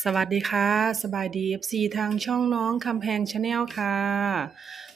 สวัสดีค่ะ สบายดี FC ทางช่องน้องคำแพงชาแนลค่ะ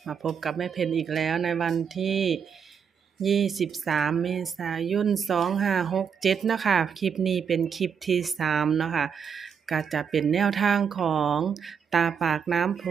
มาพบกับแม่เพนอีกแล้วในวันที่ 23 เมษายน 2567 นะคะ คลิปนี้เป็นคลิปที่ 3 นะคะ ก็จะเป็นแนวทางของตาปากน้ำโพ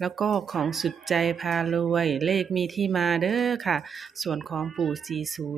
แล้วก็ของสุดใจพารวย เลขมีที่มาเด้อค่ะ ส่วนของปู่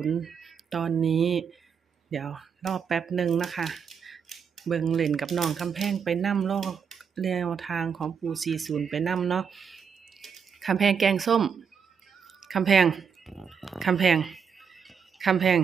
40 ตอนนี้ เดี๋ยวรอแป๊บหนึ่งนะคะ เบิงเล่นกับน้องคำแพงไปนั่มลอกแนวทางของปู40ไปนั่มเนาะคำแพงแกงส้มคำแพงคำแพงคำแพง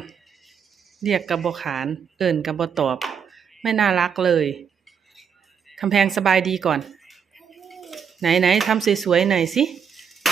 เรียกกับบขาน เอิ่นกับบตอบ ไม่น่ารักเลยคำแพงสบายดีก่อน ไหนไหนทำสวยๆหน่อยสิ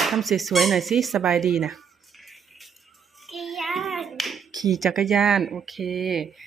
ทำสวยๆหน่อยสิสบายดีนะกิยานขี่จักรยาน โอเค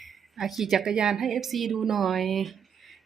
อา ขี่จักรยานให้ FC ดูหน่อย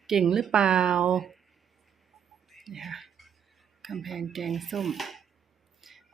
เก่งหรือเปล่าเนี่ยค่ะกำแพงแกงส้ม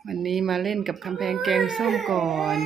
วันนี้มาเล่นกับกำแพงแกงส้มก่อน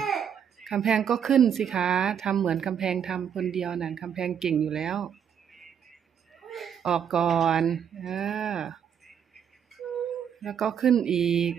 กำแพงก็ขึ้นสิคะทำเหมือนกำแพงทำคนเดียวน่ะกำแพงเก่งอยู่แล้ว ออกก่อนเออแล้วก็ขึ้นอีก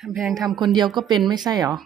กำแพงทำคนเดียวก็เป็นไม่ใช่หรอ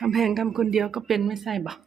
กำแพงทำคนเดียวก็เป็นไม่ใช่บอก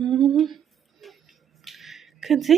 ขึ้นสิ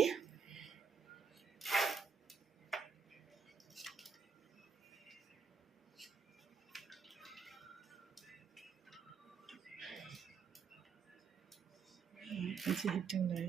เป็นสิเฮ็ดจังเลย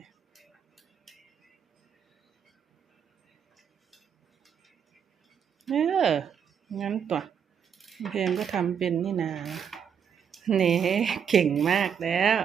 เออ งั้นตัวกำแพงก็ทำเป็นนี่นาเน่เก่งมากแล้ว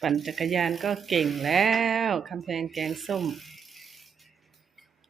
ปั่นจักรยานก็เก่งแล้วคำแพงแกงส้ม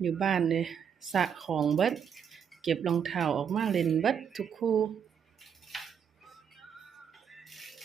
อยู่บ้านเลยสะของเบิดเก็บรองเท้าออกมาเล่นเบิดทุกคู่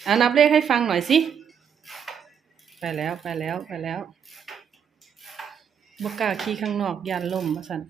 อานับเลขให้ฟังหน่อยสิ ไปแล้วไปแล้วไปแล้วบกาขี่ข้างนอกยานล่มมาสัน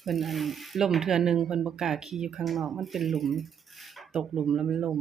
เพิ่นอันล่มเทือหนึงเพิ่นบกาขี่อยู่ข้างนอกมันเป็นหลุม ตกหลุมแล้วมันล่ม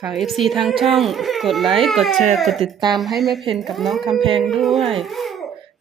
ฝาก FC ทางช่องกดไลค์กดแชร์กดติดตามให้แม่เพนกับน้องคำแพงด้วย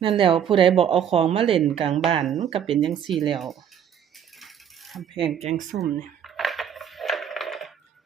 นั่นแหล้วผู้ใดบอกเอาของมาเล่นกลางบ้านมันก็เป็นจังซี่แล้วคำแพงแกงส้มเนี่ย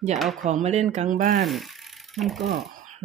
อย่าเอาของมาเล่นกลางบ้าน มันก็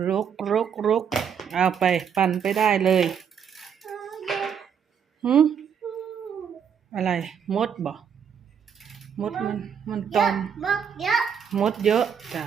รกรกรกเอาไปปั่นไปได้เลยหืมอะไร มดบ่มดมันมันตเยออะมมากเยอะ มดเยอะจ้ะ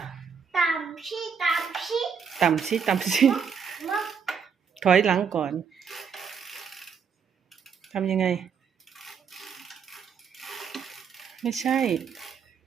ตามพี่ตามพี่ต่ำสิต่ำสิมากถอยหลังก่อนทำยังไง ไม่ใช่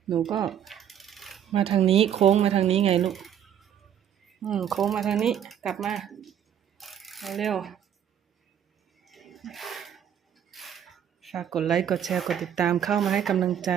หนูก็ มาทางนี้โค้งมาทางนี้ไงลูกอืมโค้งมาทางนี้กลับมาเร็วๆฝากกดไลค์กดแชร์กดติดตามเข้ามาให้กำลังใจ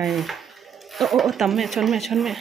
โอ้โอ้โอ้ต่ำแม่ชนแม่ชนแม่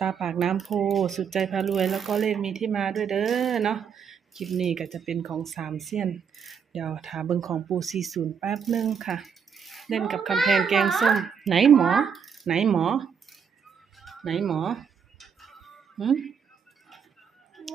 ตาปากน้ำโพสุดใจพารวย แล้วก็เลขมีที่มาด้วยเด้อเนาะคลิปนี้ก็จะเป็นของสามเซียน เดี๋ยวถามเบิ่งของปู40แป๊บนึงค่ะ เล่นกับคำแพงแกงส้ม ไหนหมอ ไหนหมอ ไหนหมอหืม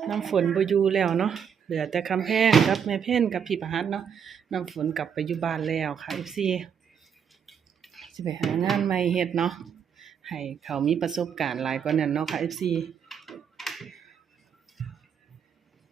น้ำฝนบอยู่แล้วเนาะเหลือแต่คำแพงกับแม่เพ่นกับพี่ประหัสเนาะน้ำฝนกลับไปอยู่บ้านแล้วค่ะ FC สิไปหางานใหม่เฮ็ดเนาะ ให้เขามีประสบการณ์หลายกว่านั้นเนาะค่ะ FC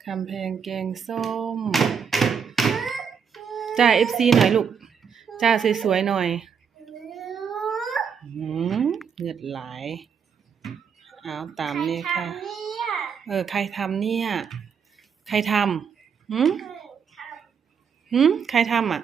คำแพงแกงส้ม จ้า FC หน่อยลูก จ้าสวยๆหน่อยหืมเหงือดไหลายเอาตามนี้ค่ะทำเนี่ยเออ ใครทำเนี่ย ใครทำหืมหืมใครทำอะ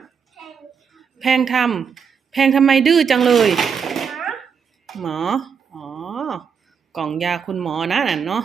แพงทำแพงทำไมดื้อจังเลย หมอ อ๋อ กล่องยาคุณหมอนะนั่นเนาะ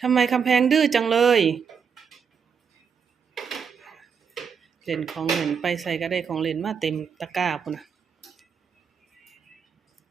ทำไมคำแพงดื้อจังเลยเล่นของเล่นไปใส่ก็ได้ของเล่นมาเต็มตะกร้าพุ่นนะ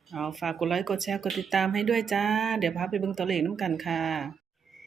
เอาฝากกดไลค์กดแชร์กดติดตามให้ด้วยจ้า เดี๋ยวพาไปเบิ่งตัวเลขน้ำกันค่ะ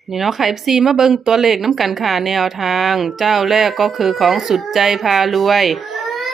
นี่เนาะค่ะ FC มาเบิ่งตัวเลขน้ำกันค่ะ แนวทาง เจ้าแรกก็คือของสุดใจพารวย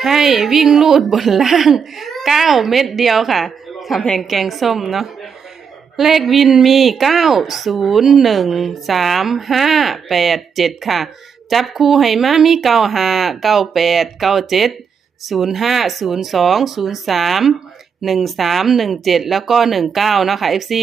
ให้วิ่งลูดบนล่าง9เม็ดเดียวค่ะคำแพงแกงส้มเนาะเลขวินมีเก้าศูนย์หนึ่งสามห้าแปดเจ็ดค่ะ จับคู่ให้มามีเก้าห้าเก้าแปดเก้าเจ็ดศูนย์ห้าศูนย์สองศูนย์สามหนึ่งสามหนึ่งเจ็ดแล้วก็หนึ่งเก้านะคะ FC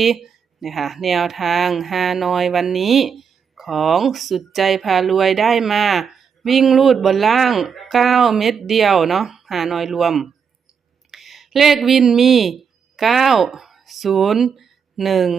นี่ค่ะ แนวทางฮานอยวันนี้ของสุดใจพารวยได้มา วิ่งลูดบนล่างเก้าเม็ดเดียวเนาะฮาหน่อยรวม เลขวินมีเก้าศูนย์หนึ่ง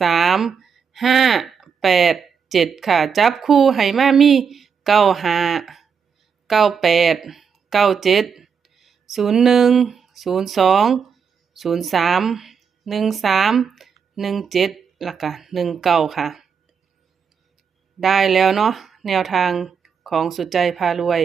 สามห้าแปดเจ็ดค่ะ จับคู่ให้มามีเก้าห้าเก้าแปดเก้าเจ็ดศูนย์หนึ่งศูนย์สองศูนย์สามหนึ่งสามหนึ่งเจ็ดแล้วก็หนึ่งเก้าค่ะ ได้แล้วเนาะแนวทาง ของสุดใจพารวย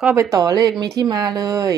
ก็ไปต่อเลขมีที่มาเลย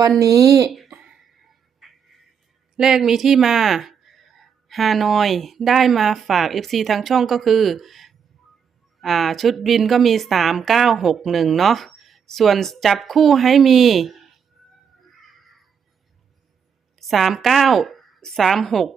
วันนี้ เลขมีที่มาฮานอย ได้มาฝาก FC ทางช่องก็คืออ่าชุดวินก็มีสามเก้าหกหนึ่งเนาะส่วนจับคู่ให้มีสามเก้าสามหก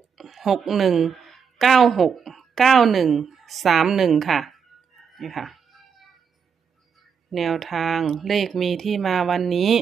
หกหนึ่งเก้าหกเก้าหนึ่งสามหนึ่งค่ะ นี่ค่ะ แนวทางเลขมีที่มาวันนี้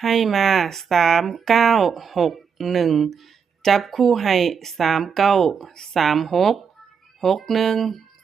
ให้มาสามเก้าหกหนึ่งจับคู่ให้สามเก้าสามหกหกหนึ่ง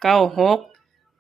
เก้าหก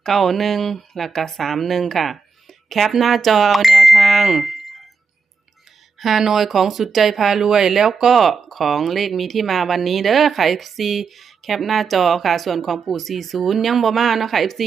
เก้าหนึ่งแล้วก็สามหนึ่งค่ะ แคปหน้าจอเอาแนวทาง ฮานอยของสุดใจพารวย แล้วก็ของเลขมีที่มาวันนี้เด้อค่ะ FC แคปหน้าจอค่ะ ส่วนของปู่ 40 ยังบ่มาเนาะค่ะ FC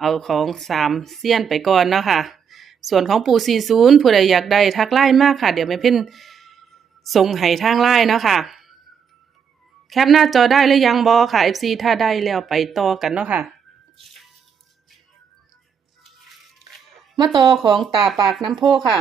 เอาของ3เซียนไปก่อนเนาะค่ะ ส่วนของปู่ 40 ผู้ใดอยากได้ทักไลน์มากค่ะ เดี๋ยวแม่เพ่นส่งให้ทางไลน์เนาะค่ะ แคปหน้าจอได้หรือยังบอค่ะ FC ถ้าได้แล้วไปต่อกันเนาะค่ะมาต่อของตาปากน้ำโพค่ะ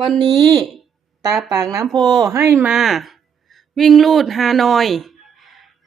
วันนี้ตาปากน้ำโพให้มา วิ่งลูดฮานอย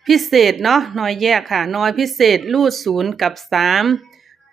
พิเศษเนาะนอยแยกค่ะนอยพิเศษลูดศูนย์กับสาม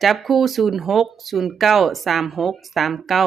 จับคู่ศูนย์หกศูนย์เก้าสามหกสามเก้า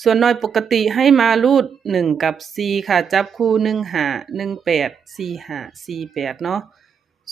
ส่วนนอยปกติให้มาลูดหนึ่งกับสี่ค่ะ จับคู่หนึ่งหาหนึ่งแปดสี่หาสี่แปดเนาะ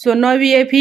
ส่วนนอย VIP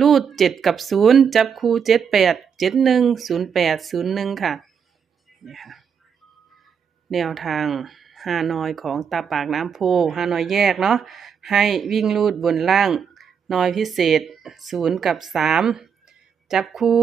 ลูดเจ็ดกับศูนย์จับคู่เจ็ดแปดเจ็ดหนึ่งศูนย์แปดศูนย์หนึ่งค่ะนี่ค่ะ แนวทางฮานอยของตาปากน้ำโพฮานอยแยกเนาะให้วิ่งลูดบนล่างนอยพิเศษศูนย์กับสามจับคู่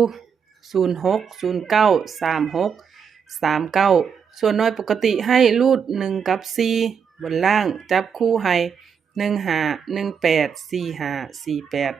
ศูนย์หกศูนย์เก้าสามหกสามเก้าส่วนนอยปกติให้ลูดหนึ่งกับสี่บนล่างจับคู่ให้หนึ่งหาหนึ่งแปดสี่หาสี่แปด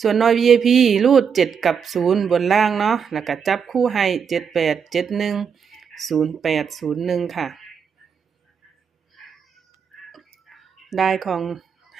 ส่วนนอย VIP ลูดเจ็ดกับศูนย์บนล่างเนาะแล้วก็จับคู่ให้เจ็ดแปดเจ็ดหนึ่ง ศูนย์แปดศูนย์หนึ่งค่ะ ได้ของ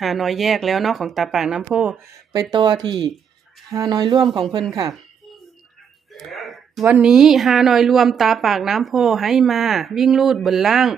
ฮานอยแยกแล้วเนาะของตาปากน้ำโพไปต่อที่ฮานอยร่วมของเพิ่นค่ะ วันนี้ฮานอยรวมตาปากน้ำโพให้มาวิ่งลูดบนล่าง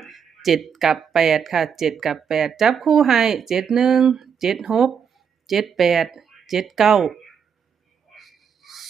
เจ็ดกับแปดค่ะเจ็ดกับแปดจับคู่ให้เจ็ดหนึ่งเจ็ดหกเจ็ดแปดเจ็ดเก้า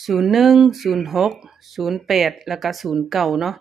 ศูนย์หนึ่งศูนย์หกศูนย์แปดแล้วก็ศูนย์เก้าเนาะ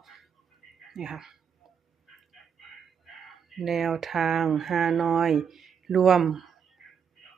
นี่ค่ะ แนวทางฮานอย รวม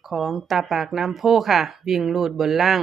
ของตาปากน้ำโพค่ะ วิ่งลูดบนล่าง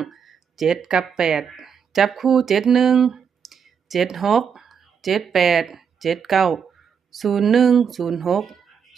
เจ็ดกับแปดจับคู่เจ็ดหนึ่งเจ็ดหกเจ็ดแปดเจ็ดเก้าศูนย์หนึ่งศูนย์หก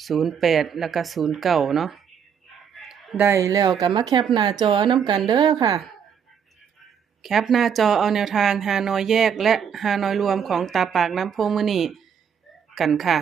ศูนย์แปดแล้วก็ศูนย์เก้าเนาะได้แล้วก็มาแคปหน้าจอน้ำกันเด้อค่ะ แคปหน้าจอเอาแนวทางฮานอยแยกและฮานอยรวมของตาปากน้ำโพมื้อนี้กันค่ะ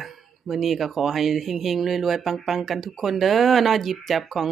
มือนี้ก็ขอให้เฮงๆรวยๆ ปังๆ กันทุกคนเด้อนาะหยิบจับของ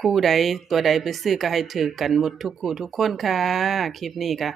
คู่ใดตัวใดไปซื้อก็ให้ถือกันหมดทุกคู่ทุกคนค่ะ คลิปนี้ก็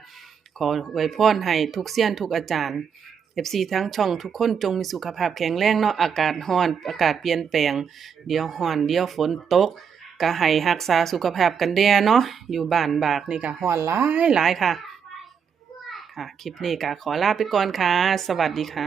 ขอไว้พรให้ทุกเซียนทุกอาจารย์ FC ทั้งช่องทุกคนจงมีสุขภาพแข็งแรงเนาะอากาศร้อน อากาศเปลี่ยนแปลง เดี๋ยวร้อนเดี๋ยวฝนตก ก็ให้รักษาสุขภาพกันเด้เนาะอยู่บ้านบากนี่ก็ฮ้อนหลายหลายค่ะ ค่ะ คลิปนี้ก็ขอลาไปก่อนค่ะ สวัสดีค่ะ